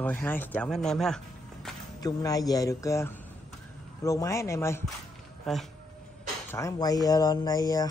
rồi hai chào mấy anh em ha. Chung nay về được uh, lô máy anh em ơi. Đây. Sẵn em quay uh, lên đây uh,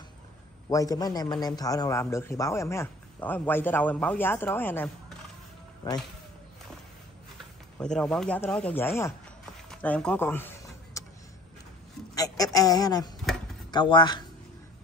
quay cho mấy anh em anh em thợ nào làm được thì báo em ha. Đó em quay tới đâu em báo giá tới đó ha anh em. Đây. Quay tới đâu báo giá tới đó cho dễ ha. Đây em có con FE ha anh em. Kawa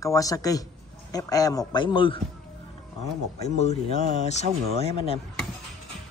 Kawasaki FE 170 đó 170 thì nó 6 ngựa ha mấy anh em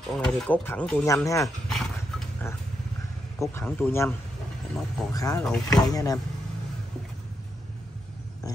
con này thì cốt thẳng tua nhanh ha. À, cốt thẳng tua nhanh cái móc còn khá là ok nha anh em. Đây.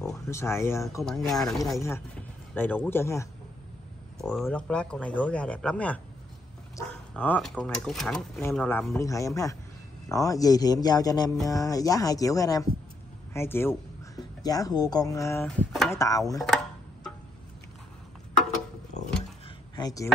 Ồ, nó xài à, có bản ga rồi dưới đây ha? Đầy đủ chưa ha. Ôi, lót lát con này gỡ ra đẹp lắm ha. Đó con này cốt thẳng. Anh em nào làm liên hệ em ha. Đó gì thì em giao cho anh em à, giá 2 triệu ha anh em. 2 triệu. Giá thua con à, máy tàu nữa. 2 triệu.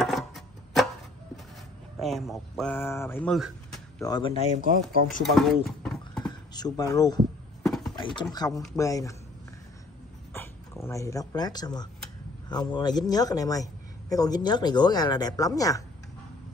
E 170 rồi bên đây em có con Subaru. Subaru 7.0 B nè. Con này thì lóc lát sao mà không, con này dính nhớt anh em ơi. Cái con dính nhớt này rửa ra là đẹp lắm nha.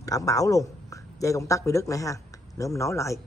Đảm bảo luôn. Dây công tắc bị đứt này ha. Nữa mình nói lại.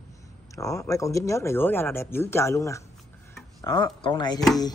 Đó, mấy con dính nhớt này rửa ra là đẹp dữ trời luôn nè. Đó, con này thì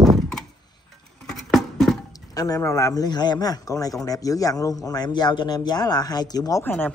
anh em nào làm liên hệ em ha. Con này còn đẹp dữ dằn luôn. Con này em giao cho anh em giá là 2 triệu mốt ha anh em.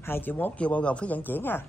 2 triệu mốt chưa bao gồm phí vận chuyển ha.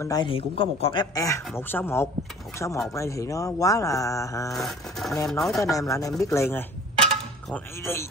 Bên đây thì cũng có một con FE 161 161 đây thì nó quá là à, anh em nói tới anh em là anh em biết liền rồi. Còn đây đi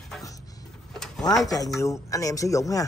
quá trời nhiều anh em sử dụng ha.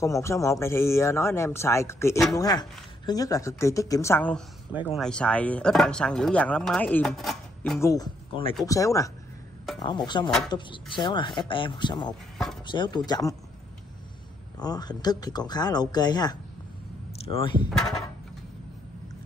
Con 161 này thì à, nói anh em xài cực kỳ im luôn ha. Thứ nhất là cực kỳ tiết kiệm xăng luôn. Mấy con này xài ít ăn xăng dữ dằn lắm máy im. Ingu. Con này cốt xéo nè. Đó 161 tốt xéo nè. FE 161 xéo tua chậm. Đó hình thức thì còn khá là ok ha. Rồi.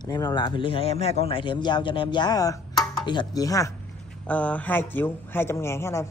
Anh em nào làm thì liên hệ em ha. Con này thì em giao cho anh em giá ờ, đi thịt gì ha. Ờ, uh, 2 triệu 200 ngàn ha anh em.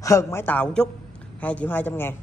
Hơn máy tàu một chút. 2 triệu 200 ngàn.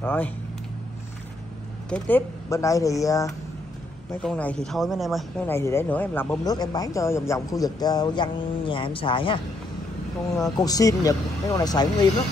Rồi. Kế tiếp bên đây thì uh, mấy con này thì thôi mấy anh em ơi. Cái này thì để nữa em làm bơm nước em bán cho vòng vòng khu vực uh, dân nhà em xài ha. Con uh, cô sim nhật mấy con này xài cũng nghiêm lắm.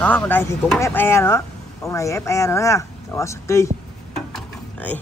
Đó còn đây thì cũng fe nữa. Con này fe nữa ha. Kawasaki. Đây.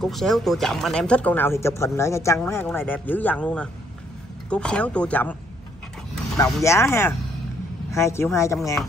Cút xéo tua chậm. Anh em thích con nào thì chụp hình lại ngay chăng nó ha. Con này đẹp dữ dằn luôn nè. Cút xéo tua chậm. Đồng giá ha. 2 triệu 200 ngàn.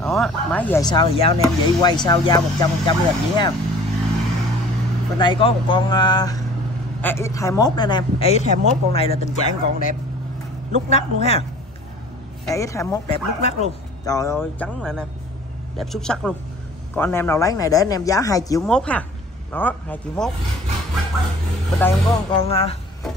Đó máy về sau thì giao anh em vậy quay sau giao 100 trăm hình vậy ha bên đây có một con uh, EX21 đây anh em. EX21 con này là tình trạng còn đẹp nút nắp luôn ha. EX21 đẹp nút nắp luôn. Trời ơi trắng nè anh em. Đẹp xuất sắc luôn. Còn anh em nào lấy này để anh em giá 2 triệu mốt ha. Đó 2 triệu mốt. Bên đây có con à, uh,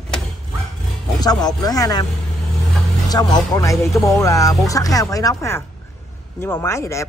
161 nữa ha anh em. 61 con này thì cái bô là bô sắt ha không phải nóc ha. Nhưng mà máy thì đẹp.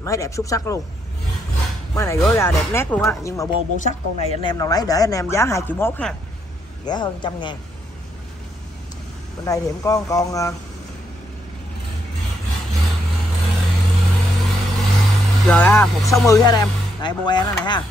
Máy đẹp xuất sắc luôn máy này rửa ra đẹp nét luôn á. Nhưng mà bô bô sắt con này anh em nào lấy để anh em giá 2 triệu mốt ha. Rẻ hơn trăm ngàn. Bên đây thì em có con uh, GA 160 mươi anh em? Đây boe nó này ha.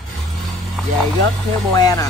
Về gớt thiếu boe nè.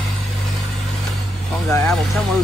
Con GA 160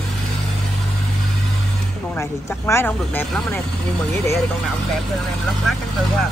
cái con này thì chắc máy nó không được đẹp lắm anh em. Nhưng mà nghĩa địa thì con nào cũng đẹp cho anh em lắp lát cánh tư quá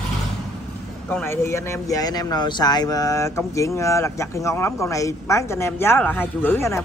con này thì anh em về anh em nào xài và công chuyện ờ, lặt vặt thì ngon lắm. Con này bán cho anh em giá là hai triệu rưỡi anh em.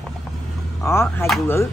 Đó hai triệu rưỡi.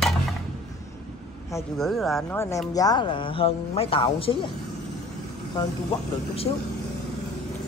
Hai triệu rưỡi là nói anh em giá là hơn mấy tàu một xí à. hơn Trung Quốc được chút xíu.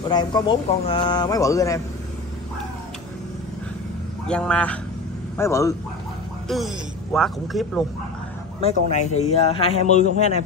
Ở đây em có bốn con ờ, máy bự anh em. Giang ma máy bự. Ý, quá khủng khiếp luôn. Mấy con này thì ờ, hai hai mươi không hết anh em?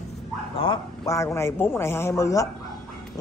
Đó ba con này bốn con này 220 hết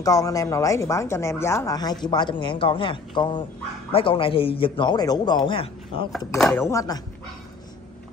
con anh em nào lấy thì bán cho anh em giá là 2 triệu 300 ngàn con ha. Con, mấy con này thì giật nổ đầy đủ đồ ha. Đó, giật đầy đủ hết nè.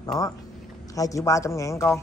Đó 2 triệu 300 ngàn con.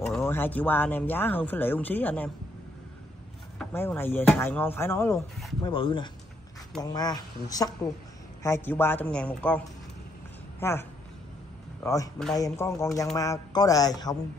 Ôi ôi 2 triệu 3 anh em giá hơn phế liệu một xí anh em. Mấy con này về xài ngon phải nói luôn. Mấy bự nè. Con ma sắt luôn. 2 triệu 300 ngàn một con. Ha. Rồi, bên đây em có con văn ma có đề. Không,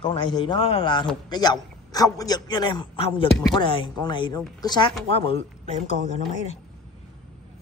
con này thì nó là thuộc cái dòng không có giật cho anh em, không giật mà có đề. Con này nó cái xác nó quá bự. Để em coi coi nó mấy đây.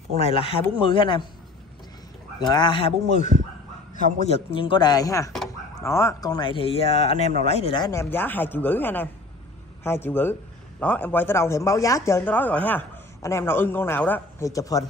Con này là 240 ha anh em? GA 240 không có giật nhưng có đề ha. Đó, con này thì à, anh em nào lấy thì để anh em giá hai triệu rưỡi ha anh em. Hai triệu rưỡi. Đó, em quay tới đâu thì em báo giá trên tới đó rồi ha. Anh em nào ưng con nào đó thì chụp hình.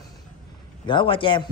Gửi qua cho em.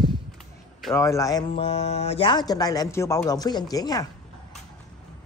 Rồi là em à, giá trên đây là em chưa bao gồm phí vận chuyển ha.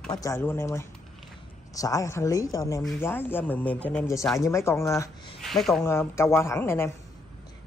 Quá trời luôn anh em ơi xả thanh lý cho anh em giá giá mềm mềm cho anh em về xài. Như mấy con à, mấy con à, uh, cao qua thẳng này anh em.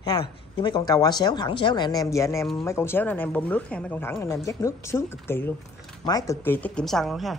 Ha như mấy con cao qua xéo thẳng xéo này anh em về anh em mấy con xéo này anh em bơm nước ha mấy con thẳng anh em dắt nước sướng cực kỳ luôn. Máy cực kỳ tiết kiệm xăng luôn ha.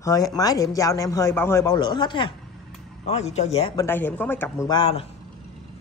Hơi máy thì em giao anh em hơi bao hơi bao lửa hết ha. Đó vậy cho dễ. Bên đây thì em có mấy cặp 13 nè.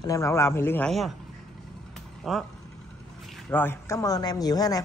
Anh em nào làm thì liên hệ ha. Đó. Rồi cảm ơn anh em nhiều ha anh em.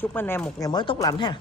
Chúc anh em một ngày mới tốt lành ha.